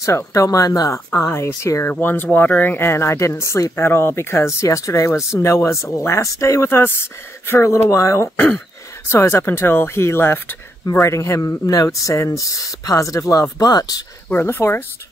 So don't mind the eyes here. One's watering and I didn't sleep at all because yesterday was Noah's last day with us for a little while. so I was up until he left writing him notes and positive love. But we're in the forest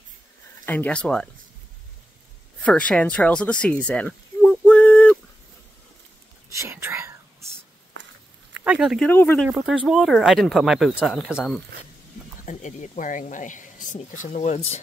and guess what? First chanterelles of the season. Whoop whoop! Chanterelles. I gotta get over there, but there's water. I didn't put my boots on because I'm an idiot wearing my sneakers in the woods.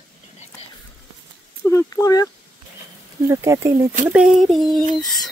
Look at the little babies.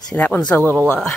See, that one's a little, uh,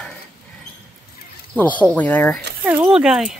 little holy there. There's a little guy.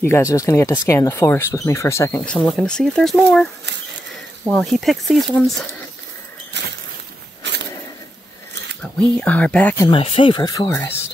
You guys are just going to get to scan the forest with me for a second because I'm looking to see if there's more. While he picks these ones. But we are back in my favorite forest.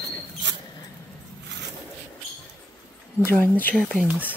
Enjoying the chirpings.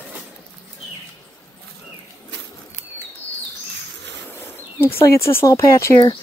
Looks like it's this little patch here.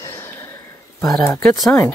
But a uh, good sign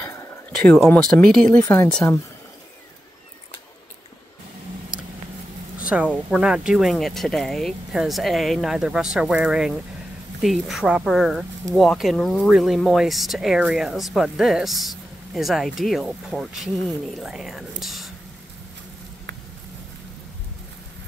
to almost immediately find some. So we're not doing it today because A, neither of us are wearing the proper walk in really moist areas, but this is ideal porcini land.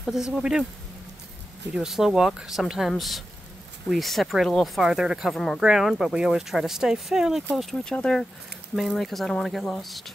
But this is what we do. We do a slow walk. Sometimes we separate a little farther to cover more ground, but we always try to stay fairly close to each other, mainly because I don't want to get lost.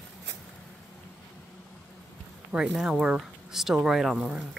Right now, we're still right on the road.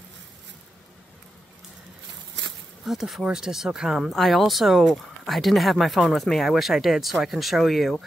But the forest is so calm. I also, I didn't have my phone with me. I wish I did so I can show you.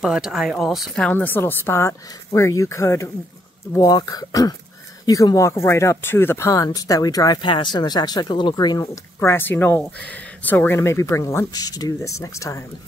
But I also found this little spot where you could walk you can walk right up to the pond that we drive past, and there's actually like a little green grassy knoll. So we're going to maybe bring lunch to do this next time.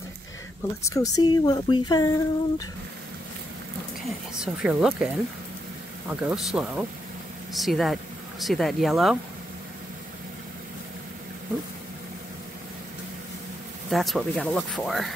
But let's go see what we found. Okay, so if you're looking, I'll go slow. See that, see that yellow? That's what we got to look for.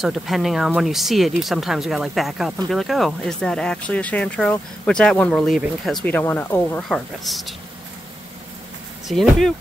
So depending on when you see it, you sometimes you gotta like back up and be like, oh, is that actually a chanterelle? Which that one we're leaving because we don't want to over harvest. See you in a few.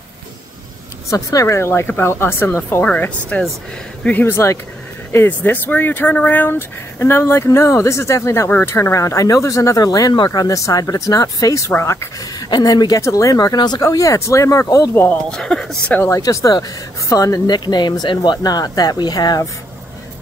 Something I really like about us in the forest is he was like, is this where you turn around? And I'm like, no, this is definitely not where we turn around. I know there's another landmark on this side, but it's not Face Rock. And then we get to the landmark and I was like, oh yeah, it's Landmark Old Wall. so like just the fun nicknames and whatnot that we have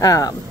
um,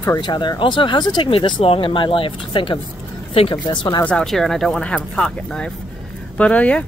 for each other. Also, how's it taken me this long in my life to think of think of this when I was out here and I don't want to have a pocket knife? But uh, yeah,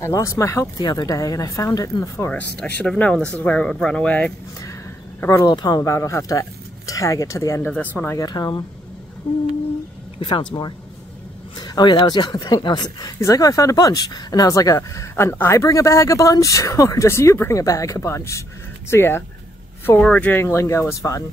I lost my hope the other day and I found it in the forest. I should have known this is where it would run away. I wrote a little poem about it. I'll have to tag it to the end of this when I get home. We found some more. Oh yeah, that was the other thing. Was, he's like, oh, I found a bunch. And I was like, a, an I bring a bag a bunch? or just you bring a bag a bunch? So yeah, foraging lingo is fun.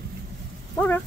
Okay.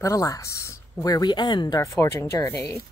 But alas, where we end our foraging journey,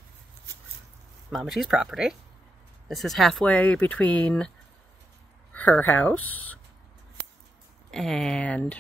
Mama G's property. This is halfway between her house and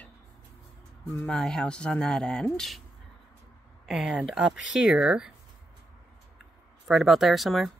my house is on that end. And up here, right about there somewhere,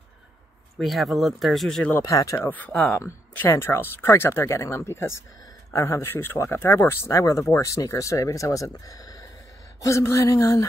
we have a little, there's usually a little patch of um, chanterelles. Craig's up there getting them because I don't have the shoes to walk up there. I wore I wore the worst sneakers today because I wasn't wasn't planning on. I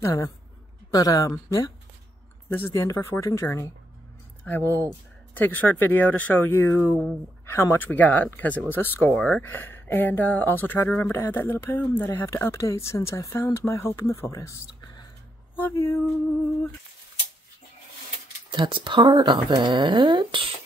don't know, but um, yeah. This is the end of our foraging journey. I will take a short video to show you how much we got because it was a score, and uh, also try to remember to add that little poem that I have to update since I found my hope in the forest. Love you. That's part of it.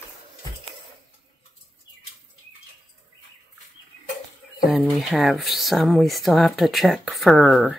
Then we have some we still have to check for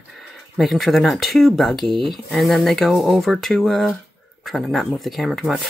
making sure they're not too buggy. And then they go over to, uh, trying to not move the camera too much.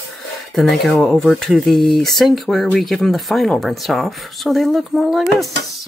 Then they go over to the sink where we give them the final rinse off. So they look more like this.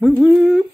Woo -woo.